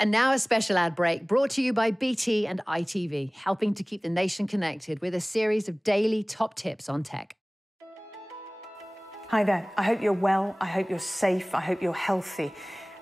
And now a special ad break brought to you by BT and ITV, helping to keep the nation connected with a series of daily top tips on tech. Hi there. I hope you're well. I hope you're safe. I hope you're healthy.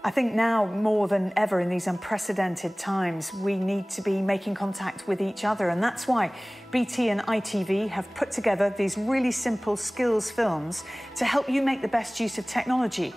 I think now more than ever in these unprecedented times, we need to be making contact with each other. And that's why BT and ITV have put together these really simple skills films to help you make the best use of technology.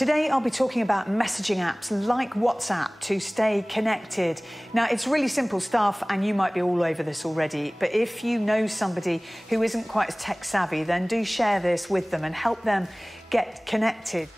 Today, I'll be talking about messaging apps like WhatsApp to stay connected. Now, it's really simple stuff, and you might be all over this already. But if you know somebody who isn't quite as tech savvy, then do share this with them and help them get connected.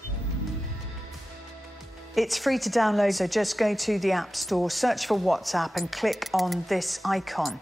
It's free to download, so just go to the App Store, search for WhatsApp, and click on this icon.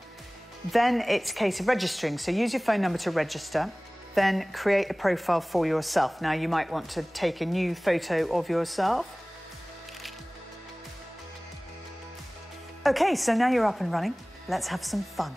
Then it's a case of registering, so use your phone number to register then create a profile for yourself. Now you might want to take a new photo of yourself. Okay, so now you're up and running. Let's have some fun.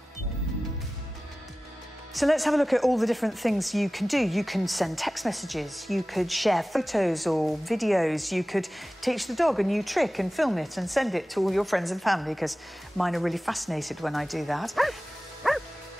So let's have a look at all the different things you can do. You can send text messages, you could share photos or videos, you could teach the dog a new trick and film it and send it to all your friends and family because mine are really fascinated when I do that.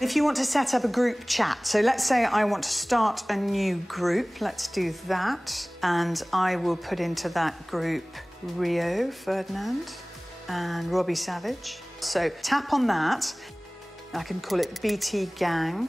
If you want to set up a group chat, so let's say I want to start a new group, let's do that. And I will put into that group Rio Ferdinand and Robbie Savage. So tap on that. I can call it BT Gang.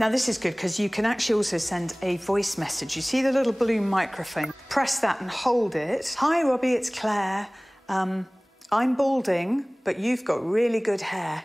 Now this is good because you can actually also send a voice message. You see the little blue microphone? Press that and hold it. Hi Robbie, it's Clare. Um, I'm balding, but you've got really good hair.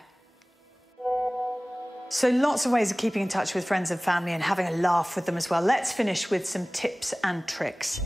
So lots of ways of keeping in touch with friends and family and having a laugh with them as well. Let's finish with some tips and tricks.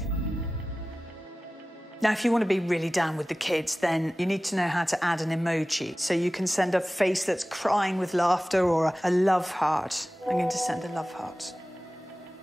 Now, if you want to be really down with the kids, then you need to know how to add an emoji. So you can send a face that's crying with laughter or a love heart. I'm going to send a love heart.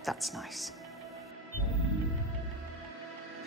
That's nice.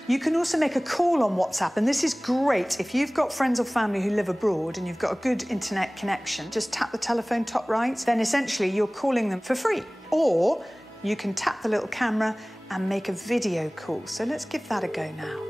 You can also make a call on WhatsApp, and this is great if you've got friends or family who live abroad and you've got a good internet connection. Just tap the telephone top right, then essentially you're calling them for free. Or you can tap the little camera and make a video call. So let's give that a go now.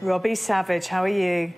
Robbie Savage, how are you?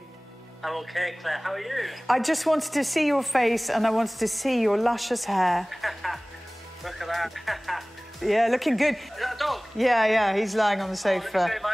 I'm okay, Clare. How are you? I just wanted to see your face and I wanted to see your luscious hair. Look at that. yeah, looking good. Is that a dog? Yeah, yeah, he's lying on the oh, sofa. Oh,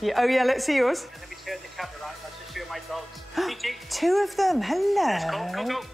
yeah, oh, yeah, let's see yours. Let me turn the camera around. That's just two of my dogs. two of them. Hello. Yes, go, go, go.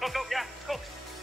Go, go, yeah, go.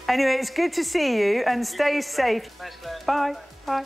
Anyway, it's good to see you and stay safe. Thanks, Clare. Bye. Bye.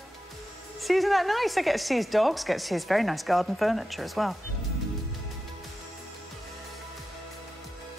See, isn't that nice? I get to see his dogs, get to see his very nice garden furniture as well.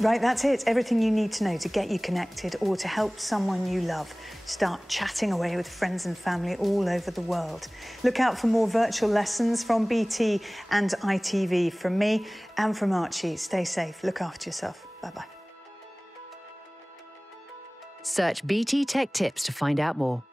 Right, that's it. Everything you need to know to get you connected or to help someone you love start chatting away with friends and family all over the world. Look out for more virtual lessons from BT and ITV from me and from Archie. Stay safe. Look after yourself. Bye bye. Search BT Tech Tips to find out more.